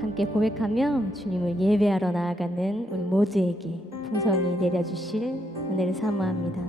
함께 고백하며 주님을 예배하러 나아가는 우리 모두에게 풍성히 내려주실 은혜를 사모합니다.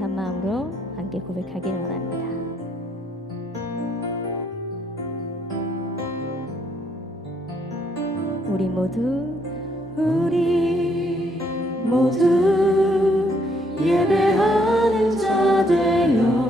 한 마음으로 함께 고백하길 원합니다. 우리 모두 우리 모두 예배하는 자 되어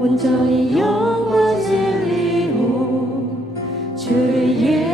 온전히 진리로 주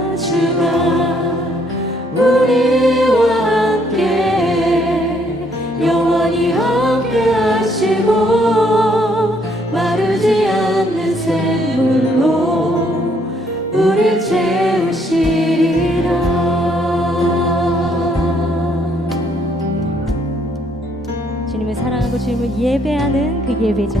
예배하는 그 예배자.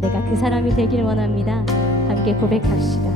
내가 그 사람이 되길 원합니다. 함께 고백합시다.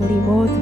우리 모두.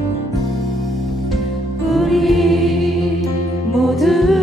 우리 모두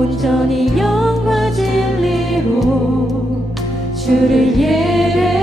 온전히 영과 진리로 주를 예배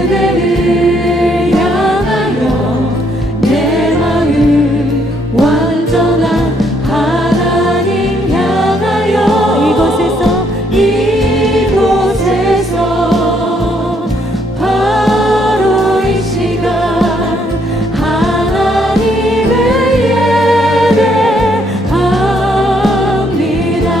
Today.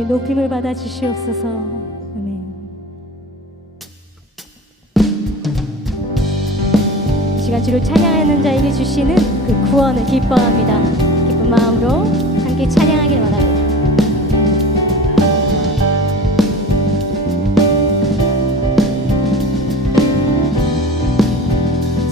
영광의 높임을 받아 주시옵소서. 아멘. 시간 주를 찬양하는 자에게 주시는 그 구원을 기뻐합니다. 기쁜 마음으로 함께 찬양하기를 원합니다.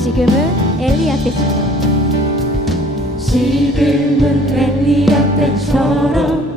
지금은 엘리야 때처럼 지금은 엘리야 때처럼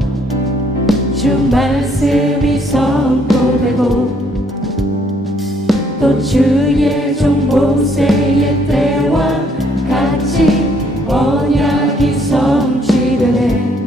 주 말씀이 선포되고 또 주의 종 모세의 때와 같이 언약이 성취되네.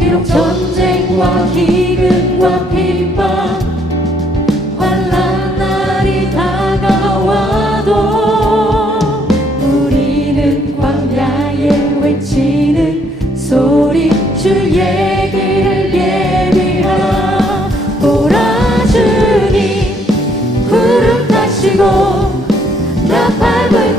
비록 전쟁과 기근과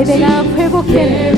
예배가 회복되는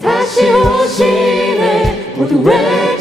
다시 오시네. 모두 왜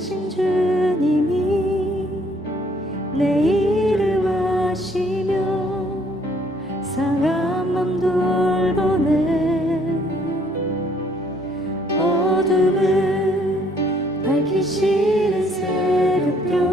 되신 주님이 내 이름 아시며 상한 맘 돌보네. 어둠을 밝히시는 새벽별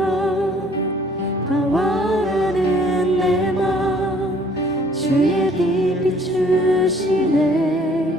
방황하는 내맘 주의 빛 비추시네.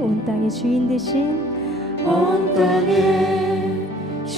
온 땅의 주인 되신 온 땅의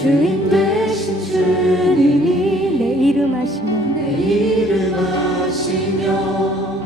주인 되신 주님이 내 이름 아시며 내 이름 아시며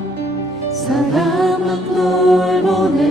사랑만 돌보네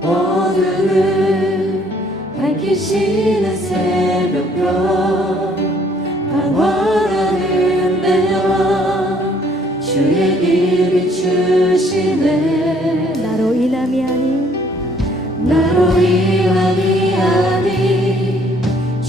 어둠을 밝히시는 새벽별 방황하는 내와 주의 길이 주시네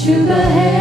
주가 행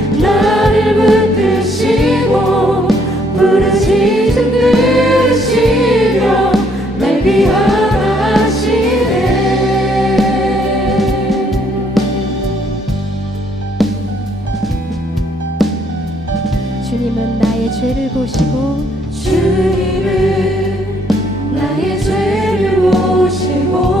주님은 나의 죄를 보시고 주님은 나의 죄를 보시고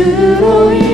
일로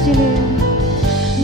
비어다지는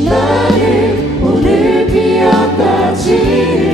나는 오늘 비어다지는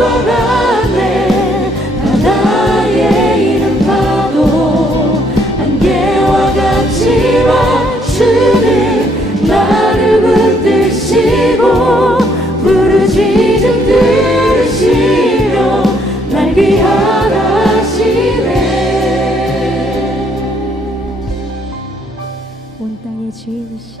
온 땅의 주인 되신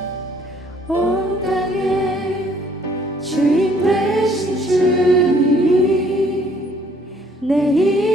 온 땅의 주인 되신 주님 내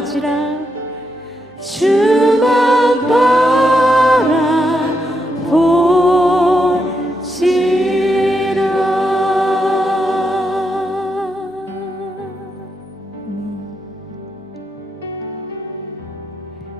바라볼지라 주만 바라볼지라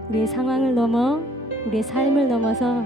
우리의 상황을 넘어 우리의 삶을 넘어서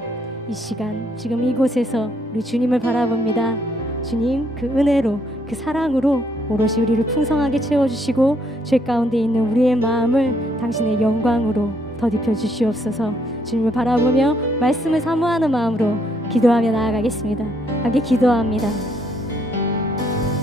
이 시간 지금 이곳에서 우리 주님을 바라봅니다. 주님 그 은혜로 그 사랑으로 오롯이 우리를 풍성하게 채워주시고 죄 가운데 있는 우리의 마음을 당신의 영광으로 더딥혀 주시옵소서 주님을 바라보며 말씀을 사모하는 마음으로 기도하며 나아가겠습니다. 함께 기도합니다.